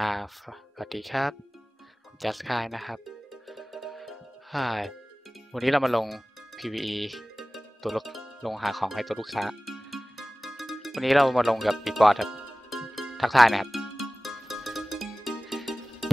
อ่าสวัสดีครับ ผมจัสคายนะครับฮ่าวันนี้เรามาลง PVE ตัวลูกลงหาของให้ตัวลูกค้า วันนี้เรามาลงกับปีกอดครับ ทักทายนะครับ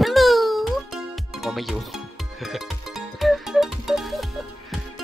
ฮัลโหลว่าไม่อยู่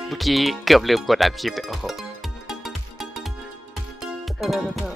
เมื่อกี้เกือบลืมกดอัดคลิปเลยโอ้โหเออเออเออ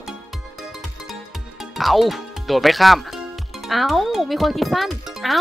เอาโดดไม่ข้าม เอ้า มีคนคิดสั้น เอ้า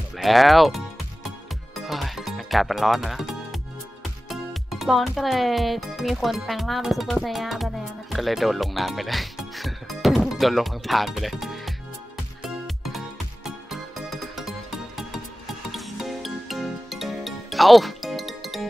จบแล้วเฮ้ยอากาศมันร้อนนะ ร้อนก็เลยมีคนแปลงร่างเป็นซูเปอร์ไซย่าไปแล้วนะคะก็เลยโดดลงน้ำไปเลย โดดลงทางทานไปเลย เอา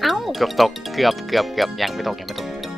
เอ้า เกือบตก เกือบเกือบเกือบยังไม่ตกยังไม่ตกยังไม่ตก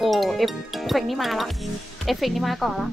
โอ้เอฟเฟกต์นี่มาละเอฟเฟกต์นี่มาก่อนละ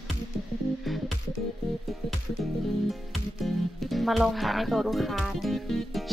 มาลงงานให้ตัวลูกค้านะ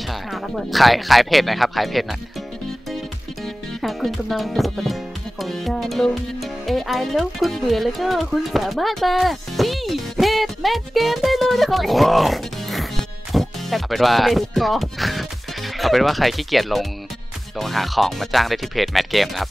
ใช่ หาระเบิดขายขายเพจหน่อยครับ ขายเพจหน่อยหากคุณกำลังประสบปัญหาของการลง AI แล้วคุณเบื่อแล้วก็คุณสามารถมาที่เพจแมทเกมได้เลยนะครับแต่เอาเป็นว่าไม่ได้กรอเอาเป็นว่าใครขี้เกียจลงลงหาของมาจ้างได้ที่เพจแมทเกมนะครับ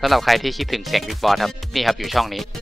สำหรับใครที่คิดถึงเสียงบิ๊กบอสครับ นี่ครับอยู่ช่องนี้โ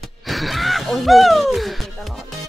อ้ยอยู่อยู่อยู่อยู่ตลอดเลย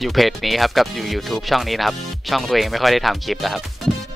อยู่เพจนี้ครับกับอยู่ YouTube ช่องนี้นะครับ ช่องตัวเองไม่ค่อยได้ทำคลิปแล้วครับ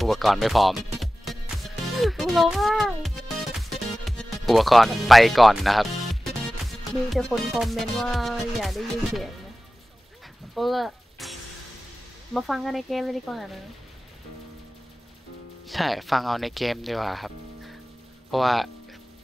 อุปกรณ์ไม่พร้อมดูร้องไห้อุปกรณ์ไปก่อนนะครับ มีแต่คนคอมเมนต์ว่าอย่าได้ยินเสียงนะก็เลยมาฟังกันในเกมเลยดีกว่านะใช่ฟังเอาในเกมดีกว่าครับ เพราะว่า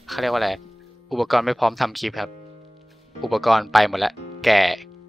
เขาเรียกว่าอะไรอุปกรณ์ไม่พร้อมทำคลิปครับ อุปกรณ์ไปหมดแล้ว แก่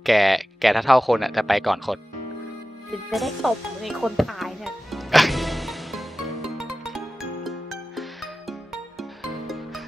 แก่แก่ถ้าเท่าคนอะแต่ไปก่อนคนถึงจะได้ตบในคนถ่ายเนี่ย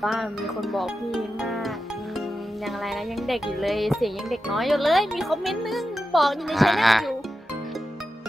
บ้านมีคนบอกพี่หน้าอืมยังอะไรนะยังเด็กอยู่เลยเสียงยังเด็กน้อยอยู่เลย มีคอมเมนต์นึงบอกอยู่ในช่องอ่าอยู่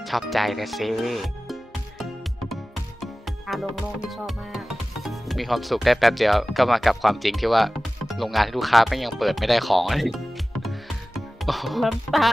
ชอบใจนะซิอารมณ์โลงที่ชอบมาก มีความสุขได้แป๊บเดียวก็มากับความจริงที่ว่าโรงงานที่ลูกค้าไม่งยังเปิดไม่ได้ของโอ้โห น้ำตา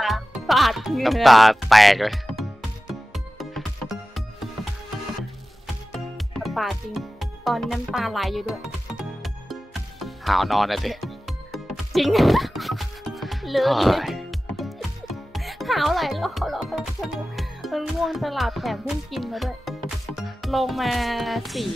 สาดเหงื่อน้ำตาแตกเลย น้ำตาจริง ตอนน้ำตาไหลอยู่ด้วย หาวนอนเลยสิจริงเลโอ้ยยหาวไหลรอรอมันมันง่วงตลาดแถมเพิ่งกินมาด้วย ลงมาสี่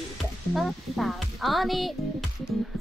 เออสามอ๋อ นี่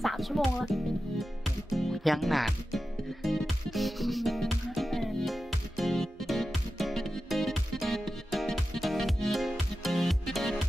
สามชั่วโมงแล้วยังนาน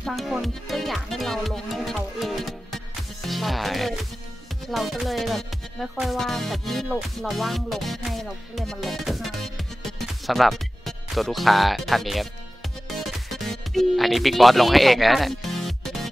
บางคนก็อยากให้เราลงให้เขาเอง ใช่ เราก็เลยแบบไม่ค่อยว่างแต่นี่ลงเราว่างลงให้เราก็เลยมาลงให้สำหรับตัวลูกค้าท่านนี้ครับ อันนี้บิ๊กบอสลงให้เองนะเนี่ย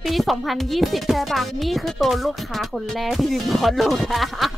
ปี 2020 ใช่ปะนี่คือตัวลูกค้าคนแรกที่บิ๊กบอสลงค่ะคุณ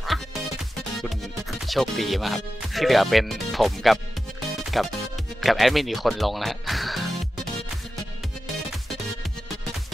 โชคดีมากครับ ที่เหลือเป็นผมกับกับกับแอดมินอีกคนลงนะฮะ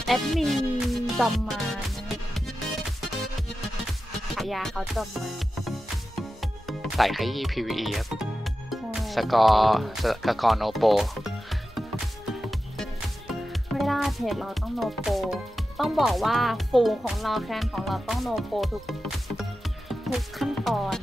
แอดมินจอมมารนะฉายาเขาจอมมารใส่ขยี้ PVE ครับใช่สกอร์สกอร์โนโป ไม่ได้เพจเราต้องโนโปรต้องบอกว่าฟูงของเราแคนของเราต้องโนโปรทุกทุกขั้นตอน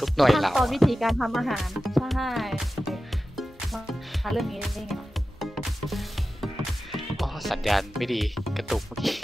ทุกหน่วยขั้นเหล่าตอนวิธีการทำอาหาร ใช่มาเรื่องนี้ได้ไงวะอ๋อสัญญาณไม่ดีกระตุกเมื่อกี้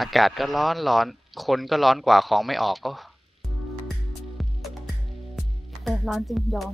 อากาศก็ร้อนร้อน คนก็ร้อนกว่าของไม่ออกโอ้เออร้อนจริงยอม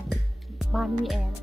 บ้านไม่มีแอร์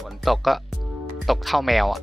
ฝนตกก็ตกเท่าแมวอะ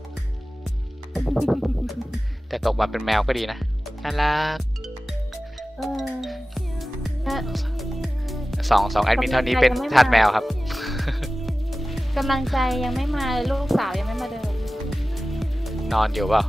แต่ตกมาเป็นแมวก็ดีนะน่ารักเออถ้าสองสองแอดมินเท่านี้เป็นทาสแมวครับ กำลังใจยังไม่มาเลยลูกสาวยังไม่มาเดินนอนอยู่เปล่า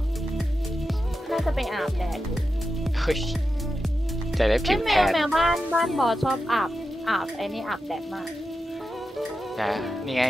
น่าจะไปอาบแดดอยู่เฮ้ยใจได้ผิเอ้วยแมแทวนแมวบ้านบ้านบอสชอบอาบอาบไอ้นี่อาบแดดมาก นะนี่ไง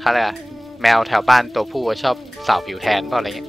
เขาเรียกอะไรอะแมวแถวบ้านตัวผู้อะชอบสาวผิวแทนเปล่าอะไรเงี้ย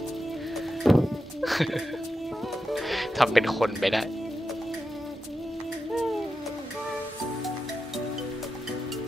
ทำเป็นคนไปได้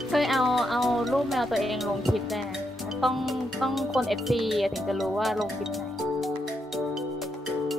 เคยเอาเอารูปแมวตัวเองลงคลิปได้นะต้องต้องคน FC อะถึงจะรู้ว่าลงคลิปไหน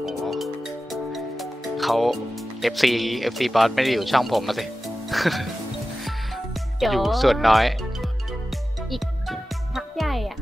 โอ้โหเขา FC FC บอสไม่ได้อยู่ช่องผมมาสิเดี๋ยวอยู่ส่วนน้อย อีกพักใหญ่อะ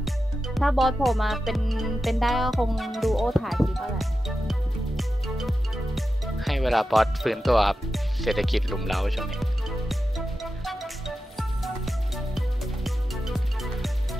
ถ้าบอสโผล่มาเป็นเป็นได้ก็คงดูโอถ่ายคลิปอะไรให้ เวลาบอสฟื้นตัวครับ เศรษฐกิจลุมเล้าช่วงนี้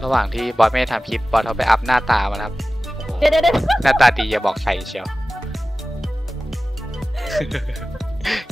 ระหว่างที่บอสไม่ได้ทำคลิปบอสเขาไปอัพหน้าตามานะครับโอ้โหเดี๋ยวเดี๋ยวเดี๋ยวหน้าตาดีอย่าบอกใครเชียว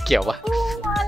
เกี่ยวปะมัน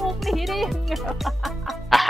มุกนี้ได้ยังไงวะอะ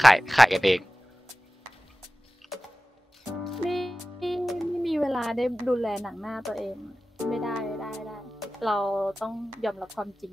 ขายขายกันเองนี่นี่ไม่มีเวลาได้ดูแลหนังหน้าตัวเอง ไม่ได้ไม่ได้ไม่ได้ เราต้องยอมรับความจริง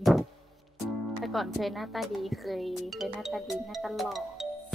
แต่ก่อนเคยหน้าตาดีเคยเคยหน้าตาดีหน้าตาหล่อ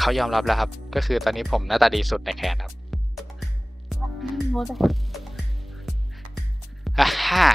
เขายอมรับแล้วครับ ก็คือตอนนี้ผมหน้าตาดีสุดในแคนครับอืมโมแต่อ่าฮ่า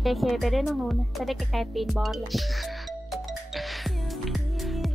เคเคไปได้ตรงนู้นนะไปได้ไกลๆตีนบอสเลย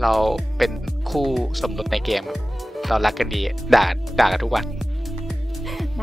เราเป็นคู่สมรสในเกมครับเรารักกันดี ด่าด่ากันทุกวัน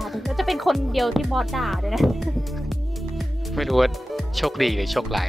ด่าถึงก็จะเป็นคนเดียวที่บอสด่าด้วยนะ ไม่รู้ว่าโชคดีหรือโชคร้าย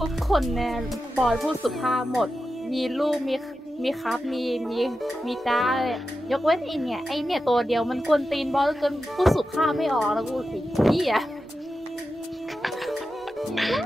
ทุกคนเนี่ยบอสพูดสุภาพหมด มีลูกมีมีครับมีมีมีจ้าเลยยกเว้นไอเนี่ยไอเนี่ยตัวเดียวมันกวนตีนบอสจนพูดสุภาพไม่ออกแล้วกูสิเหี้ย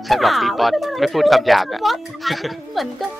ใครบอกพี่บอสไม่พูดคำหยาบอะบอสเหมือนกับ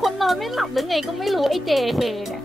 คนนอนไม่หลับหรือไงก็ไม่รู้ไอ้เจเคเนี่ย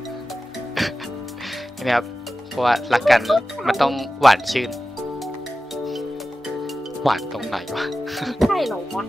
นี่ครับเพ ราะว่ารักกันมันต้องหวานชื่น หวานตรงไหนวะ ใช่เหรอวะ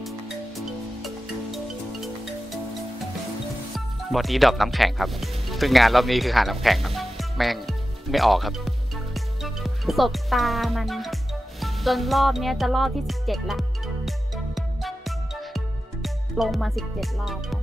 บอดี้ดรอปน้ำแข็งครับซึ่งงานรอบนี้คือหาน้ำแข็งครับ แม่งไม่ออกครับ สบตามัน จนรอบเนี้ยจะรอบที่สิบเจ็ดละ ลงมาสิบเจ็ดรอบแล้ว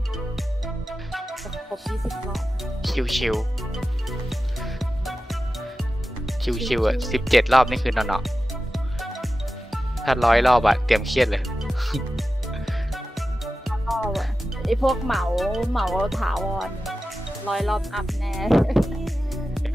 จะครบยี่สิบรอบ ชิวชิว ชิวชิวๆอะสิบเจ็ดรอบนี่คือนอนๆถ้าร้อยรอบอะเตรียมเครียดเลยรอบอะไอพวกเหมาเหมาถาวรเนี่ยร้อยรอบอัพแน่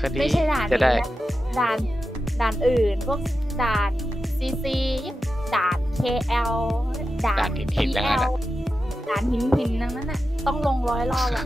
ก็ดีไม่ใช่ด่านจะนี้ได้นะด่านด่านอื่นพวกด่านซีซีด่าน KL ด่าด่านนหินๆอย่างนั้นอะด่านหินหินๆทั้งนั้นน่ะต้องลงร้อยรอบอะ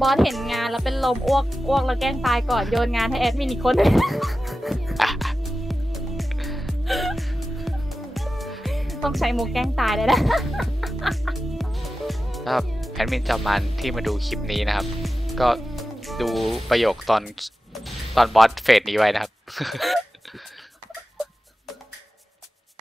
บอสเห็นงานแล้วเป็นลมอ้วกอ้วกแล้วแกล้งตายก่อนโยนงานให้แอดมินอีกคนต้องใช้มุกแกล้งตายเลยนะสำหรับแอดมินจอมันที่มาดูคลิปนี้นะครับ ก็ดูประโยคตอนตอนบอสเฟสนี้ไว้นะครับ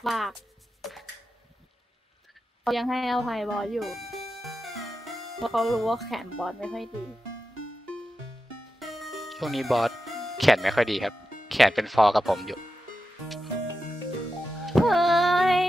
บากเขายังให้อภัยบอสอยู่ เพราะเขารู้ว่าแขนบอสไม่ค่อยดี ช่วงนี้บอสแขนไม่ค่อยดีครับ แขนเป็นฟอร์กับผมอยู่ เฮ้ย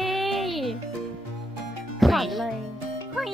ขัดเลยเฮ้ย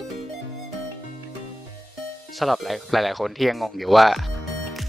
สำหรับหลายหลาย ๆ คนที่ยังงงอยู่ว่า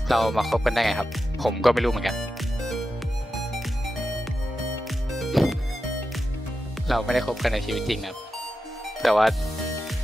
เรามาคบกันได้ไงครับ ผมก็ไม่รู้เหมือนกัน เราไม่ได้คบกันในชีวิตจริงครับ แต่ว่า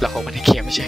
เราคบกันในเกมไม่ใช่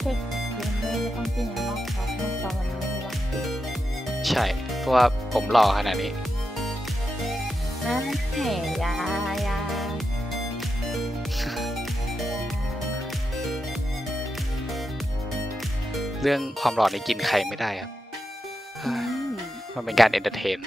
เช็คยังไม่ไม่ต้องจิ้นอย่างนอกครับนอกจากวันนี้ไม่มีวันจริงใช่ เพราะว่าผมหล่อขนาดนี้นะแหมยายาเรื่องความหล่อนี่กินใครไม่ได้ครับอืมมันเป็นการเอนเตอร์เทน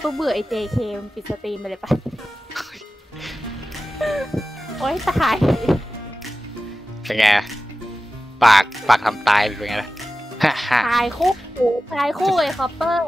กูเบื่อไอเจเคมันปิดสตรีมไปเลยปะ โอ๊ยตาย เป็นไง ปากปากทำตายเป็นไงล่ะฮ่าฮ่าตายคู่ตายคู่เลยคอปเปอร์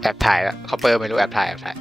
แอบถ่ายแล้วเขาเปิดไม่รู้แอบถ่ายแอบถ่าย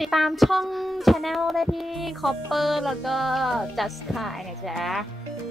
ติดตามช่องช anel ได้ที่คอปเปอร์แล้วก็ just ขายนะจ๊ะ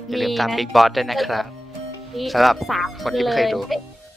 อย่าลืมตามนะ Big Boss ด้วยนะครับที่สำหรับสามคนที่ไม่เคยดูล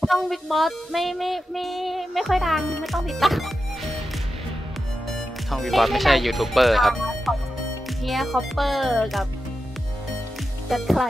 ช่อง Big Boss ไม่ไม่ไม่ไม่ค่อยดังไม่ต้องติดตาม ช่อง Big Boss ไม่ใช่ยูทูบเบอร์ครับเนี่ยคอปเปอร์กับจะใคร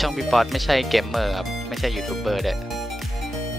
ช่องบีบอสไม่ใช่เกมเมอร์ครับ ไม่ใช่ยูทูบเบอร์ด้วย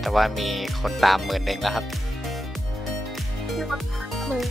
แต่ว่ามีคนตามหมื่นหนึ่งแล้วครับมือ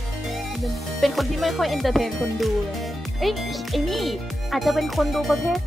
เป็นคนที่ไม่ค่อย entertain คนดูเลยเอ้ยไอ้นี่อาจจะเป็นคนดูประเภท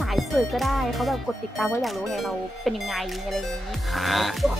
สายเสือกก็ได้เขาแบบกดติดตามเพราะอยากรู้ไงเราเป็นยังไงอะไรอย่างนี้อ่า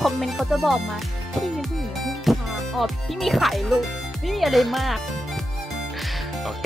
คอมเมนต์เขาจะบอกมาพี่เป็นผู้หญิงผู้ชาย อ๋อพี่มีไข่ลูกไม่มีอะไรมาก โอเค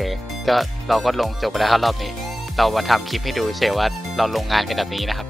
ก็เราก็ลงจบไปแล้วครับรอบนี้ เรามาทำคลิปให้ดูเฉยว่าเราลงงานกันแบบนี้นะครับ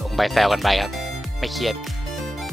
ลงใบแซวกันไปครับ ไม่เครียด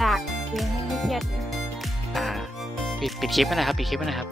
ดากเองไม่เครียดเลยอ่าปิดปิดคลิปไปนะครับปิดคลิปไปนะครับ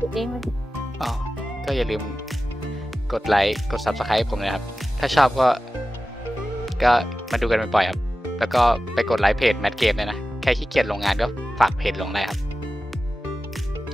ปิดเองเลยอ๋อก็อย่าลืมกดไลค์กด subscribe ผมนะครับ ถ้าชอบก็ ก็มาดูกันบ่อยๆครับ แล้วก็ไปกดไลค์เพจแมทเกมเลยนะแค่ขี้เกียจลงงานก็ฝากเพจลงได้ครับ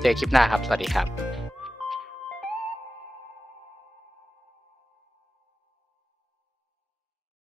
เจอคลิปหน้าครับ สวัสดีครับ